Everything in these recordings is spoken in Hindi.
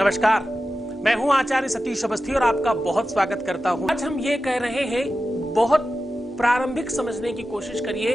नमस्कार। मैं हूँ आचार्य सतीश अवस्थी और आपका बहुत स्वागत करता हूँ। आज हम ये कह रहे हैं, बहुत प्रारंभिक समझने की कोशिश करिए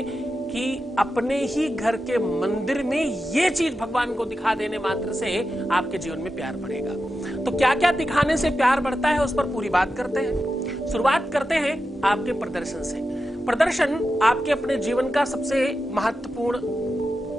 कि अपने ही घर के मंदिर में ये चीज़ भगवान को दिखा देने मात्र से आपके जीवन में प्यार बढ़ेगा। तो क्या क्या दिखाने से प्यार बढ़ता है उस पर पूरी बात करते हैं। शुरुआत करते हैं आपके प्रदर्शन से। प्रदर्शन आपके अपने जीवन का सबसे महत्वपूर्ण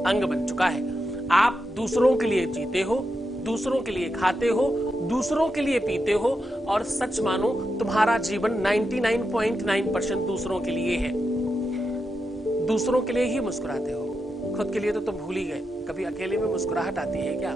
अंग बन चुका है। आप दूसरों के लिए जीते हो दूसरों के लिए खाते हो, दूसरों के लिए पीते हो, और सच मानो, तुम्हारा जीवन 99.9 परसेंट दूसरों के लिए है। दूसरों के लिए ही मुस्कुराते हो। खुद के लिए तो तुम भूल ही गए। कभी अकेले में मुस्कुराहट आती है क्या?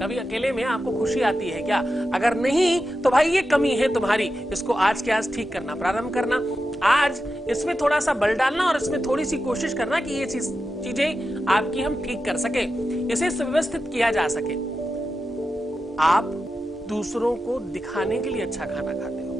कभी अकेले में आपको खुशी आती है क्या? अगर नहीं तो भाई ये कमी है तुम्हारी। इसको आज के आज ठीक करना, प्रारंभ करना। आज इसमें थोड़ा सा बल डालना और इसमें थोड़ी सी कोशिश करना कि ये चीज़ आपकी हम ठीक कर सके। इसे सुव्यवस्थित किया जा सके। आप दूसरों को दिखाने के लिए अच्छा खाना खाते हो।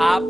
आप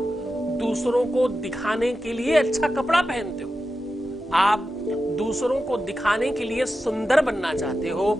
दूसरों को दिखाने के लिए अच्छा कपड़ा पहनते हो। आप दूसरों को दिखाने के लिए सुंदर बनना चाहते हो।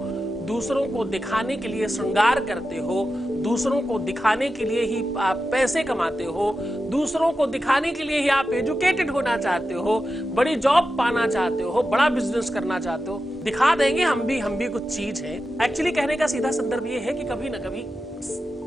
दूसरों को दिखाने के लिए श्रृंगार करते हो, दूसरों को दिखाने के लिए ही आप पैसे कमाते हो, दूसरों को दिखाने के लिए ही आप एजुकेटेड होना चाहते हो, बड़ी जॉब पाना चाहते हो, बड़ा बिज़नेस करना चाहते हो। दिखा देंगे हम भी हम भी कुछ चीज़ है। एक्चुअली कहने का सीधा संदर्भ ये है कि कभी ना कभी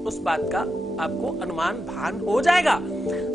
उस बात का आपको अनुमान, भान हो जाएगा।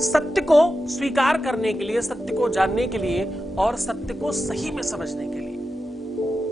सत्य को स्वीकार करने के लिए, सत्य को जानने के लिए और सत्य को सही में समझने के लिए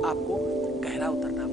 आपको गहरा उतरना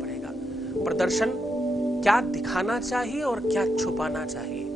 प्रदर्शन, क्या दिखाना चाहिए और क्या छुपाना चाहिए?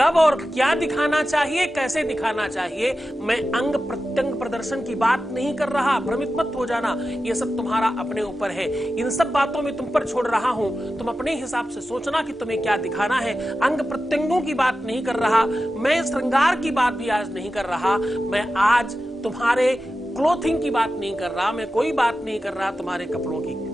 कब और क्या दिखाना चाहिए, कैसे दिखाना चाहिए? मैं अंग प्रत्यंग प्रदर्शन की बात नहीं कर रहा, भ्रमित मत हो जाना, ये सब तुम्हारा अपने ऊपर है। इन सब बातों में तुम पर छोड़ रहा हूँ। तुम अपने हिसाब से सोचना कि तुम्हें क्या दिखाना है। अंग प्रत्यंगों की बात नहीं कर रहा, मैं श्रृंगार की बात भी आज नहीं कर रहा। मैं आज तुम्हारे क्लोथिंग की बात नहीं कर रहा, मैं कोई बात नहीं कर रहा तुम्हारे कपड़ों की।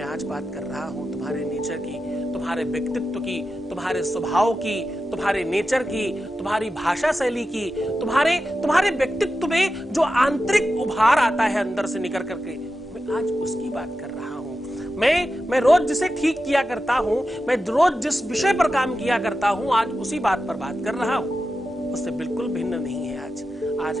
आज बात कर रहा हूँ, तुम्हारे नेचर की, तुम्हारे व्यक्तित्व की, तुम्हारे स्वभाव की, तुम्हारे नेचर की, तुम्हारी भाषा शैली की, तुम्हारे तुम्हारे व्यक्तित्व में जो आंतरिक उभार आता है अंदर से निकल करके, मैं आज उसकी बात कर रहा हूँ। मैं मैं रोज जिसे ठीक किया करता हूँ, मैं रोज जिस विषय पर काम किया करता हूँ, आज उसी बात पर बात कर रहा हूँ। उससे बिल्कुल भिन्न नहीं है आज। आज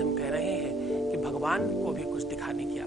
हम कह रहे हैं कि भगवान को भी कुछ दिखाने की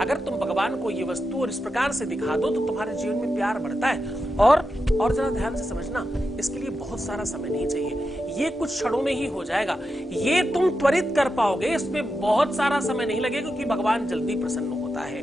अगर तुम भगवान को ये वस्तु और इस प्रकार से दिखा दो तो तुम्हारे जीवन में प्यार बढ़ता है। और और जरा ध्यान से समझना, इसके लिए बहुत सारा समय नहीं चाहिए। ये कुछ क्षणों में ही हो जाएगा। ये तुम त्वरित कर पाओगे, इसमें बहुत सारा समय नहीं लगेगा, क्योंकि भगवान जल्दी प्रसन्न होता है।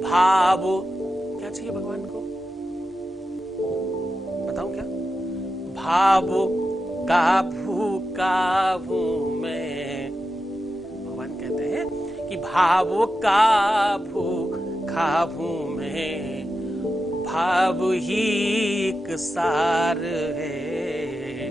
भाव। क्या चाहिए भगवान को? बताऊँ क्या? भाव का भूका भाव का भूखा हूँ मैं भाव ही एक सार है।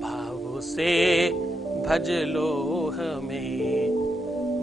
भाव से भज लो हमें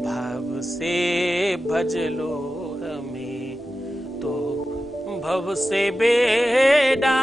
भाव से भज लो हमें तो भव से बेड़ा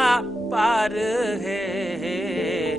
पार है।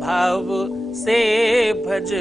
भाव से भज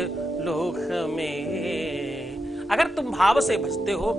लो हमें अगर तुम भाव से भजते हो,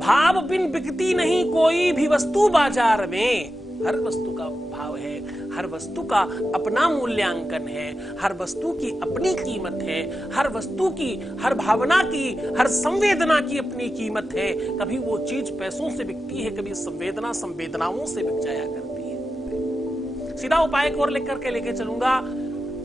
भाव बिन बिकती नहीं कोई भी वस्तु बाज़ार में। हर वस्तु का भाव है, हर वस्तु का अपना मूल्यांकन है, हर वस्तु की अपनी कीमत है, हर वस्तु की, हर भावना की, हर संवेदना की अपनी कीमत है। कभी वो चीज़ पैसों से बिकती है, कभी संवेदना संवेदनाओं से बिक जाया करती है। सीधा उपाय को और लिख करके लेके चलूँगा।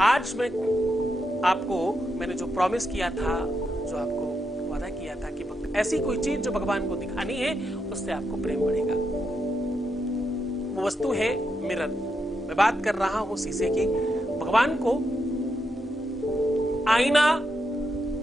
आज मैं आपको, मैंने जो प्रॉमिस किया था, जो आपको था कि ऐसी कोई चीज़ जो भगवान को दिखानी है, उससे आपको प्रेम बढ़ेगा। वो वस्तु है मिरर। मैं बात कर रहा हूँ शीशे की। भगवान को आईना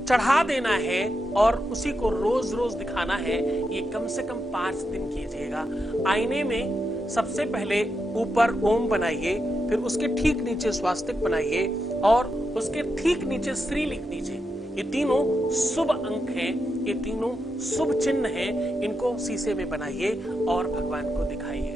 चढ़ा देना है और उसी को रोज रोज दिखाना है। ये कम से कम पाँच दिन कीजिएगा। आईने में सबसे पहले ऊपर ओम बनाइए, फिर उसके ठीक नीचे स्वास्तिक बनाइए और उसके ठीक नीचे श्री लिख दीजिए। ये तीनों शुभ अंक हैं। ये तीनों शुभ चिन्ह हैं, इनको शीशे में बनाइए और भगवान को दिखाइए।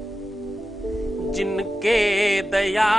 जिनके दया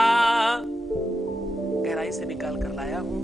गहराई से निकाल कर लाया हूँ,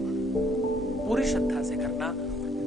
पूरी श्रद्धा से करना।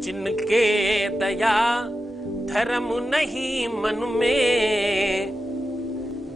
जिनके दया धर्म नहीं मन में,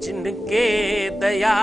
जिनके दया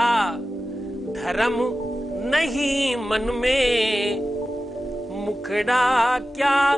धर्म नहीं मन में, मुखड़ा क्या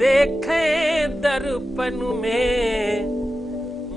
देखे दर्पण में,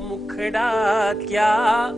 मुखड़ा क्या?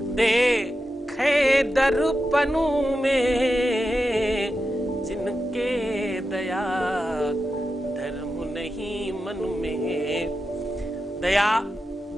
देखे दर्पण में, जिनके दया धर्म नहीं मन में। दया,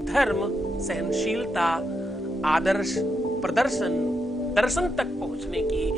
धर्म, सहनशीलता, आदर्श, प्रदर्शन, दर्शन तक पहुँचने की,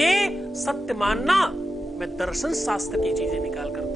ये सत्य मानना, मैं दर्शन शास्त्र की चीज़ें निकाल कर तुम्हें फ्रेंड्स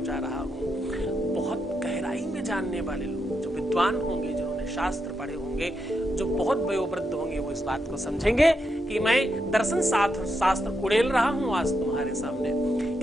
पहुँचा रहा हूँ। बहुत गहराई में जानने वाले लोग, जो विद्वान होंगे, जिन्होंने शास्त्र पढ़े होंगे, जो बहुत वयोवृद्ध होंगे, वो इस बात को समझेंगे कि मैं दर्शन शास्त्र उड़ेल रहा हूँ आज तुम्हारे सामने।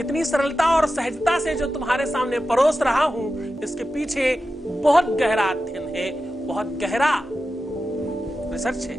इतनी सरलता और सहजता से जो तुम्हारे सामने परोस रहा हूँ, इसके पीछे बहुत गहरा अध्ययन है, बहुत गहरा रिसर्च है।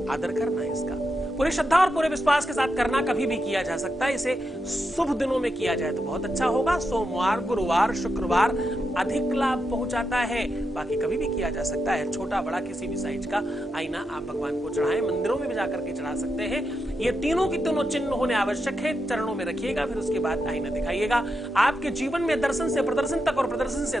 आदर करना है इसका। पूरी श्रद्धा और पूरे विश्वास के साथ करना कभी भी किया जा सकता है। इसे शुभ दिनों में किया जाए तो बहुत अच्छा होगा। सोमवार, गुरुवार, शुक्रवार अधिक लाभ पहुंचाता है। बाकी कभी भी किया जा सकता है। छोटा, बड़ा किसी भी साइज़ का आईना आप भगवान को चढ़ाए, मंदिरों में भी जाकर के चढ़ा सकते हैं। ये तीनों की तीनों चिन्ह होने आवश्यक है। चरणों में रखिएगा, फिर उसके बाद आईना दिखाइएगा। आपके जीवन में दर्शन से प्रदर्शन तक और प्रदर्शन से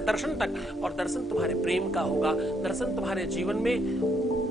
दर्शन तक, और दर्शन तुम्हारे प्रेम का होगा। दर्शन तुम्हारे जीवन में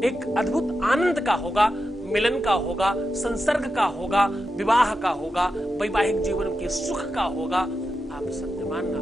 एक अद्भुत आनंद का होगा। मिलन का होगा, संसर्ग का होगा, विवाह का होगा, वैवाहिक जीवन के सुख का होगा। आप सत्य मानना,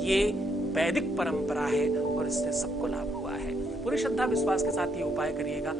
ये वैदिक परंपरा है और इससे सबको लाभ हुआ है। पूरी श्रद्धा, विश्वास के साथ ये उपाय करिएगा।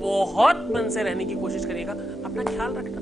बहुत मन से रहने की कोशिश करिएगा। अपना ख्याल रखना।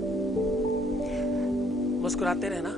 मुस्कुराते रहना,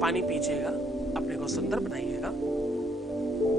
पानी पीजिएगा, अपने को सुंदर बनाइएगा।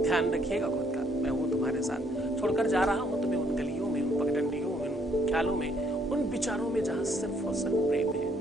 ध्यान रखिएगा खुद का। मैं हूँ तुम्हारे साथ। छोड़कर जा रहा हूँ तुम्हें उन गलियों में, उन पगडंडियों में, उन ख्यालों में। उन विचारों में जहाँ सिर्फ़ और सिर्फ़ प्रेम है।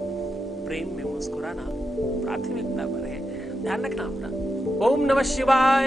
प्रेम में मुस्कुराना प्राथमिकता पर है। ध्यान रखना अपना। ओम नमः शिवाय।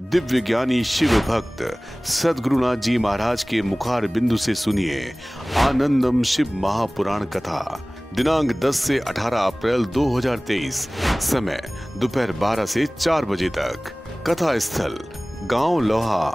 दिव्य ज्ञानी शिव भक्त सदगुरुनाथ जी महाराज के मुखार बिंदु से सुनिए आनंदम शिव महापुराण कथा। दिनांक 10 से 18 अप्रैल 2023 समय दोपहर 12 से 4 बजे तक। कथा स्थल गाँव लोहा,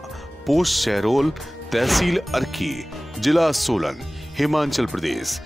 पोस्ट शहरोल, तहसील अर्की। जिला सोलन, हिमाचल प्रदेश।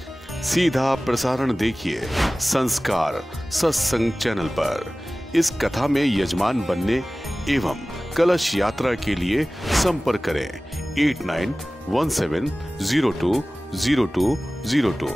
सीधा प्रसारण देखिए संस्कार सत्संग चैनल पर। इस कथा में यजमान बनने एवं कलश यात्रा के लिए संपर्क करें। Eight nine one seven zero two zero two zero two.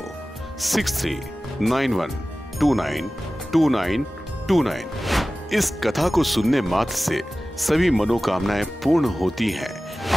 Six three nine one two nine two nine two nine. इस कथा को सुनने मात्र से सभी मनोकामनाएँ पूर्ण होती हैं।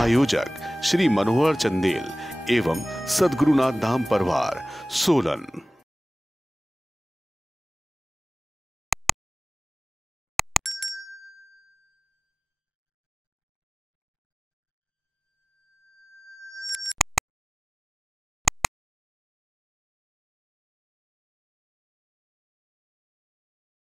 आयोजक श्री मनोहर चंदेल एवं सदगुरुनाथ धाम परिवार सोलन।